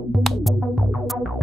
本当に。